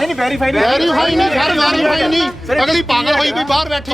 ਨਹੀਂ ਨਹੀਂ ਵੈਰੀਫਾਈ ਨਹੀਂ ਵੈਰੀਫਾਈ ਨਹੀਂ ਸਰ ਵੈਰੀਫਾਈ ਨਹੀਂ ਅਗਲੀ ਪਾਗਲ ਹੋਈ ਵੀ ਬਾਹਰ ਬੈਠੀ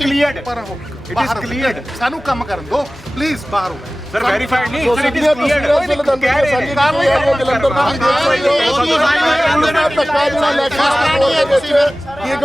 cleared. ਪਰ ਹੋ It is cleared. ਸਾਨੂੰ ਕੰਮ ਕਰਨ ਦਿਓ ਪਲੀਜ਼ ਬਾਹਰ ਹੋ ਸਰ ਵੈਰੀਫਾਈਡ ਨਹੀਂ ਸਰ ਇਟ ਇਜ਼ ਕਲੀਅਰਡ ਕਹਿ ਰਹੇ ਨੇ ਕਾਰਵਾਈ ਕਰੋ ਜਲੰਧਰ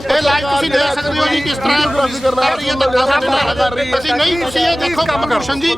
ਇਹ ਲਾਈਵ ਤੁਸੀਂ ਦੇਖ ਸਕਦੇ ਹੋ ਜੀ ਕਿਸ ਤਰ੍ਹਾਂ ਕਰ ਰਹੀ ਹੈ ਧੱਕਾ ਸਾਡੇ ਨਾਲ ਕਰ ਰਹੀ ਹੈ ਅਸੀਂ ਨਹੀਂ ਤੁਸੀਂ ਇਹ ਦੇਖੋ ਕੰਮ ਕਰੋ। ਭੂਸ਼ਣ ਜੀ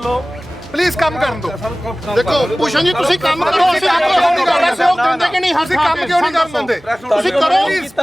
ਪਲੀਜ਼ ਕੰਮ ਕਰਨ ਦਿਓ। ਦੇਖੋ ਭੂਸ਼ਣ ਜੀ ਤੁਸੀਂ ਕੰਮ ਕਰੋ ਅਸੀਂ ਕੰਮ ਕਿਉਂ ਨਹੀਂ ਕਰਦੇ? ਸਹਿਯੋਗ ਦਿੰਦੇ ਕਿ ਨਹੀਂ ਹੱਥ ਤੁਸੀਂ ਕੰਮ ਕਿਉਂ ਨਹੀਂ ਕਰਨ ਦਿੰਦੇ? ਤੁਸੀਂ ਕਰੋ ਪਲੀਜ਼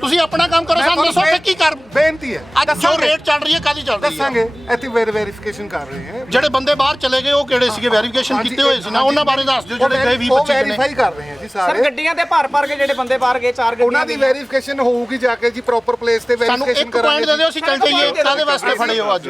ਤੁਸੀਂ ਆਪਣਾ ਕੰਮ ਕਰੋ ਸਾਨੂੰ ਦੱਸੋ ਕਿ ਕੀ ਕਰ ਬੇਨਤੀ ਹੈ। ਅੱਜ ਜੋ ਰੇਟ ਚੱਲ ਰਹੀ ਹੈ ਕਾਦੀ ਚੱਲ ਰਹੀ ਹੈ? ਦੱਸਾਂਗੇ। ਇੱਥੇ ਵੈਰੀਫਿਕੇਸ਼ਨ ਕਰ ਰਹੇ ਹਾਂ। ਜਿਹੜੇ ਬੰਦੇ ਬਾਹਰ ਚਲੇ ਗਏ ਉਹ ਕਿਹੜੇ ਸੀਗੇ? ਵੈਰੀਫਿਕੇਸ਼ਨ ਕੀਤੇ ਹੋਏ ਸੀ ਨਾ? ਉਹਨਾਂ ਬਾਰੇ ਦੱਸ ਦਿਓ ਜਿਹੜੇ ਗਏ 20 ਉਹ 25 ਜਣੇ ਵੈਰੀਫਾਈ ਕਰ ਰਹੇ ਹਾਂ ਜੀ ਸਰ। ਸਾਰੇ ਗੱਡੀਆਂ ਤੇ ਭਰ ਭਰ ਕੇ ਜਿਹੜੇ ਬੰਦੇ ਬਾਹਰ ਗਏ ਚਾਰ ਗੱਡੀਆਂ ਉਹਨਾਂ ਦੀ ਵੈਰੀਫਿਕੇਸ਼ਨ ਹੋਊਗੀ ਜਾ ਕੇ ਜੀ ਪ੍ਰੋਪਰ ਪਲੇਸ ਤੇ ਸਾਨੂੰ ਵੈਰੀਫਿਕੇਸ਼ਨ ਇੱਕ ਪੁਆਇੰਟ ਦੇ ਦਿਓ ਅਸੀਂ ਚੱਲ ਜਾਈਏ। ਕਾਦੇ ਵਾਸਤੇ ਫੜੇ ਹੋ ਅੱਜ?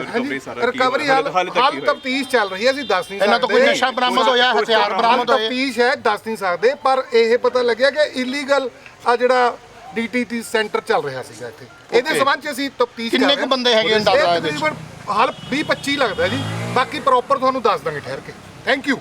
ਰਿਕਵਰੀ ਹਾਲ ਹਾਲ ਤਫਤੀਸ਼ ਚੱਲ ਰਹੀ ਹੈ। ਅਸੀਂ ਦੱਸ ਨਹੀਂ ਸਕਦੇ ਇਹਨਾਂ ਤੋਂ ਕੋਈ ਨਸ਼ਾ ਬਰਾਮਦ ਹੋਇਆ ਹਥਿਆਰ ਬਰਾਮਦ ਹੋਏ। ਤਫਤੀਸ਼ ਹੈ ਦੱਸ ਨਹੀਂ ਸਕਦੇ ਪਰ ਇਹ ਪਤਾ ਲੱਗਿਆ ਕਿ ਇਲੀਗਲ ਆ ਜਿਹੜਾ ਡੀਟੀਟੀ ਸੈਂਟਰ ਚੱਲ ਰਿਹਾ ਸੀਗਾ ਇੱਥੇ। ਇਹਦੇ ਸਬੰਧ ਚ ਅਸੀਂ ਤਫਤੀਸ਼ ਕਿੰਨੇ ਕੁ ਬੰਦੇ ਹੈਗੇ ਅੰਦਾਜ਼ਾ ਇਹਦੇ 'ਚ? ਹਾਲ 20 25 ਲੱਗਦਾ ਜੀ। ਬਾਕੀ ਪ੍ਰੋਪਰ ਤੁਹਾਨੂੰ ਦੱਸ ਦਾਂਗੇ ਠਹਿਰ ਕੇ। ਥੈਂਕ ਯੂ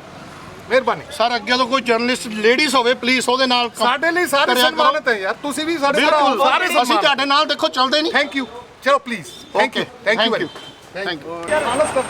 ਮਿਹਰਬਾਨੀ। ਸਰ ਅੱਗੇ ਤੋਂ ਕੋਈ ਜਰਨਲਿਸਟ ਲੇਡੀਜ਼ ਹੋਵੇ ਪਲੀਜ਼ ਉਹਦੇ ਨਾਲ ਸਾਡੇ ਲਈ ਸਾਰੇ ਕਰੋ। ਸਨਮਾਨਿਤ ਹੈ ਯਾਰ। ਤੁਸੀਂ ਵੀ ਸਾਡੇ ਬਿਲਕੁਲ। ਸਾਰੇ ਅਸੀਂ ਤੁਹਾਡੇ ਨਾਲ ਦੇਖੋ ਚੱਲਦੇ ਨਹੀਂ। ਥੈਂਕ ਯੂ ਚਲੋ please thank you thank you. Thank you ਯਾਰ ਹਾਲਤ ਤਾਂ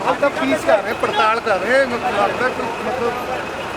ਹਾਲ ਤਾਂ ਪੀਸ ਕਰ ਰਹੇ ਪੜਤਾਲ ਕਰ ਰਹੇ ਮਤਲਬ ਲੱਗਦਾ ਕੋਈ ਮਤਲਬ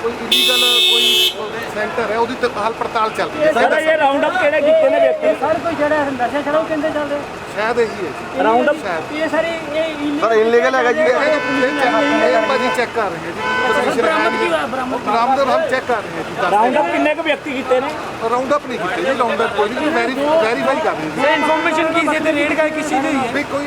ਕੋਈ ਇਲੀਗਲ ਕੋਈ ਸੈਂਟਰ ਹੈ ਉਹਦੀ ਹਾਲ ਪੜਤਾਲ ਚੱਲ ਰਹੀ ਹੈ। ਸਰ ਇਹ ਰਾਉਂਡ ਅਪ ਕਿਹੜੇ ਕੀਤੇ ਨੇ ਵਿਅਕਤੀ? ਸਰ ਕੋਈ ਜਿਹੜਾ ਨਸ਼ਾ ਛੜਾਓ ਕਹਿੰਦੇ ਚੱਲਦੇ ਸ਼ਾਇਦ ਇਹੀ ਹੈ ਰਾਉਂਡ ਅਪ ਇਹ ਸਾਰੇ ਇਹ ਸਰ ਇਲੀਗਲ ਹੈਗਾ ਜੀ। ਇਹ ਭਾਜੀ ਚੈੱਕ ਕਰ ਰਹੇ ਹਾਂ ਜੀ ਕੀ ਹੋਇਆ ਬਰਾਮਦ ਚੈੱਕ ਕਰ ਰਹੇ ਹਾਂ ਜੀ ਰਾਉਂਡ ਅਪ ਕਿੰਨੇ ਕੁ ਵਿਅਕਤੀ ਕੀਤੇ ਨੇ? ਰਾਉਂਡ ਅਪ ਨਹੀਂ ਕੀਤੇ ਜੀ ਰਾਉਂਡ ਅਪ ਕੋਈ ਨਹੀਂ ਵੈਰੀ ਵੈਰੀਫਾਈ ਕਰ ਰਹੇ ਹਾਂ ਇਹ ਇਨਫੋਰਮੇਸ਼ਨ ਕੀ ਸੀ? ਤੇ ਰੇਡ ਕਰ ਕਿਸੇ ਦੀ ਜੀ ਵੀ ਕੋਈ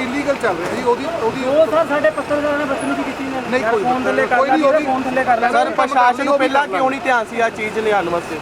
ਇਲੀਗਲ ਚੱਲ ਰਿਹਾ ਜੀ ਉਹਦੀ ਉਹਦੀ ਉਹ ਸਰ ਸਾਡੇ ਪੱਤਰਕਾਰਾਂ ਨੇ ਬਦਤਮੀਜ਼ੀ ਕੀਤੀ ਨੇ ਨਹੀਂ ਕੋਈ ਫੋਨ ਥੱਲੇ ਕਰ ਕੋਈ ਨਹੀਂ ਉਹਦੇ ਫੋਨ ਥੱਲੇ ਕਰ ਲੈਣਾ ਸਰ ਪ੍ਰਸ਼ਾਸਨ ਨੂੰ ਪਹਿਲਾਂ ਕਿਉਂ ਨਹੀਂ ਧਿਆਨ ਸੀ ਆ ਚੀਜ਼ ਲਿਆਉਣ ਵਾਸਤੇ?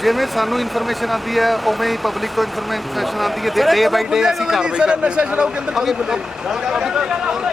ਜਿਵੇਂ ਸਾਨੂੰ ਇਨਫੋਰਮੇਸ਼ਨ ਆਉਂਦੀ ਹੈ ਉਵੇਂ ਹੀ ਪਬਲਿਕ ਤੋਂ ਇਨਫੋਰਮੇਸ਼ਨ ਆਉਂਦੀ ਹੈ ਡੇ ਬਾਈ ਡੇ ਅਸੀਂ ਕਾਰਵਾਈ ਕਰਦੇ ਹਾਂ।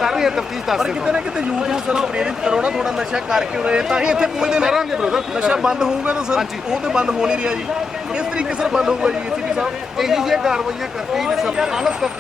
ਕਰ ਰਹੀ ਤਫਤੀਸ਼ ਦੱਸ ਪਰ ਕਿਤੇ ਨਾ ਕਿਤੇ ਯੂਥ ਨੂੰ ਸਰ ਪ੍ਰੇਰਿਤ ਕਰੋ ਨਾ ਥੋੜਾ ਨਸ਼ਾ ਕਰਕੇ ਰਹੇ ਤਾਂ ਹੀ ਇੱਥੇ ਪਹੁੰਚਦੇ ਨੇ ਕਰਾਂਗੇ ਬ੍ਰਦਰ ਨਸ਼ਾ ਬੰਦ ਹੋਊਗਾ ਤਾਂ ਸਰ ਹਾਂਜੀ। ਉਹ ਤੇ ਬੰਦ ਹੋ ਨਹੀਂ ਰਿਹਾ ਜੀ। ਇਸ ਤਰੀਕੇ ਸਰ ਬੰਦ ਹੋਊਗਾ ਜੀ ਏਸੀਪੀ ਸਾਹਿਬ? ਇਹੀ ਜਿਹੀਆਂ ਕਾਰਵਾਈਆਂ ਕਰਕੇ ਹੀ ਸਭ। ਹਾਲਤ ਤੱਕ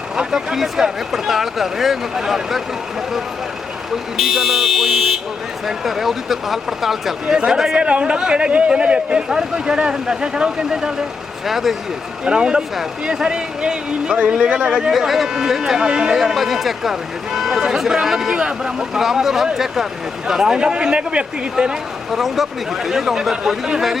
ਹਾਲ ਤੱਕ ਪੀਸ ਕਰ ਰਹੇ ਪੜਤਾਲ ਕਰ ਰਹੇ ਮਤਲਬ ਲੱਗਦਾ ਕੋਈ ਮਤਲਬ ਕੋਈ ਇਲੀਗਲ ਕੋਈ ਸੈਂਟਰ ਹੈ ਉਹਦੀ ਤਾਂ ਹਾਲ ਪੜਤਾਲ ਚੱਲ ਰਹੀ ਹੈ। ਸਰ ਇਹ ਰਾਉਂਡ ਅਪ ਕਿਹੜੇ ਕੀਤੇ ਨੇ ਵਿਅਕਤੀ? ਸਰ ਕੋਈ ਜਿਹੜਾ ਨਸ਼ਾ ਛੜਾਓ ਕਹਿੰਦੇ ਚੱਲਦੇ ਸ਼ਾਇਦ ਇਹੀ ਹੈ ਜੀ। ਰਾਉਂਡ ਅਪ ਇਹ ਸਾਰੇ ਇਹ ਸਰ ਇਲੀਗਲ ਹੈਗਾ ਜੀ। ਇਹ ਭਾਜੀ ਚੈੱਕ ਕਰ ਰਹੇ ਹਾਂ ਜੀ ਬਰਾਮਦ ਕੀ ਬਰਾਮਦ ਬਰਾਮਦ ਹਮ ਚੈੱਕ ਕਰ ਰਹੇ ਹਾਂ ਜੀ ਰਾਉਂਡ ਅਪ ਕਿੰਨੇ ਕੁ ਵਿਅਕਤੀ ਕੀਤੇ ਨੇ? ਰਾਉਂਡ ਅਪ ਨਹੀਂ ਕੀਤੇ ਜੀ ਰਾਉਂਡ ਅਪ ਕੋਈ ਨਹੀਂ ਵੈਰੀ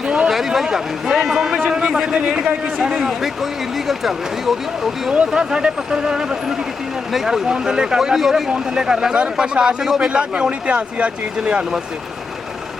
ਵੈਰੀਫਾਈ ਕਰ ਰਹੇ ਹਾਂ ਇਹ ਇਨਫੋਰਮੇਸ਼ਨ ਕੀ ਸੀ ਤੇ ਰੇਡ ਕਰ ਕਿਸੇ ਦੀ? ਵੀ ਕੋਈ ਇਲੀਗਲ ਚੱਲ ਰਿਹਾ ਜੀ ਉਹਦੀ ਉਹਦੀ ਉਹ ਸਰ ਸਾਡੇ ਪੱਤਰਕਾਰਾਂ ਨੇ ਬਦਤਮੀਜ਼ੀ ਕੀਤੀ ਨੇ। ਨਹੀਂ ਕੋਈ ਫੋਨ ਥੱਲੇ ਕਰ ਨਹੀਂ ਉਹਦੀ ਫੋਨ ਥੱਲੇ ਕਰ ਲੈਣਾ ਸਰ ਪ੍ਰਸ਼ਾਸਨ ਨੂੰ ਪਹਿਲਾਂ ਕਿਉਂ ਨਹੀਂ ਧਿਆਨ ਸੀ ਆ ਚੀਜ਼ ਲਿਆਉਣ ਵਾਸਤੇ?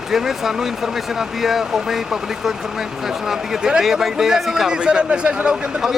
ਜਿਵੇਂ ਸਾਨੂੰ ਇਨਫੋਰਮੇਸ਼ਨ ਆਉਂਦੀ ਹੈ ਉਵੇਂ ਹੀ ਪਬਲਿਕ ਤੋਂ ਇਨਫੋਰਮੇਸ਼ਨ ਆਉਂਦੀ ਹੈ ਡੇ ਬਾਈ ਡੇ ਅਸੀਂ ਕਾਰਵਾਈ ਸਰ ਕਰਦੇ ਕੇਂਦਰ ਹਾਂ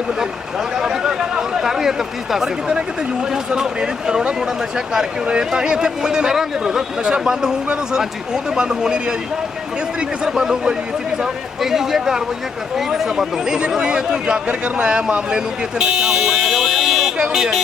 ਕਰ ਰਹੀ ਹੈ ਤਫਤੀਸ਼ ਦੱਸ ਪਰ ਕਿਤੇ ਨਾ ਕਿਤੇ ਯੂਥ ਨੂੰ ਸਰ ਪ੍ਰੇਰਿਤ ਕਰੋ ਨਾ ਥੋੜਾ ਨਸ਼ਾ ਕਰਕੇ ਰਹੇ ਤਾਂ ਹੀ ਇੱਥੇ ਪਹੁੰਚਦੇ ਨੇ। ਕਰਾਂਗੇ ਬ੍ਰਦਰ ਨਸ਼ਾ ਬੰਦ ਹੋਊਗਾ ਤਾਂ ਸਰ ਹਾਂਜੀ। ਉਹ ਤੇ ਬੰਦ ਹੋ ਨਹੀਂ ਰਿਹਾ ਜੀ। ਇਸ ਤਰੀਕੇ ਸਰ ਬੰਦ ਹੋਊਗਾ ਜੀ ਏਸੀਪੀ ਸਾਹਿਬ? ਇਹੀ ਜਿਹੀਆਂ ਕਾਰਵਾਈਆਂ ਕਰਕੇ ਹੀ ਨਸ਼ਾ ਬੰਦ ਹੋਊਗਾ। ਨਹੀਂ ਜੇ ਕੋਈ ਇੱਥੇ ਉਜਾਗਰ ਕਰਨ ਆਇਆ ਮਾਮਲੇ ਨੂੰ ਕਿ ਇੱਥੇ ਨਸ਼ਾ ਹੋ ਰਿਹਾ ਜਾਂ ਉਹ ਰੋਕਿਆ ਕੋਈ ਹੈ। ਜੀ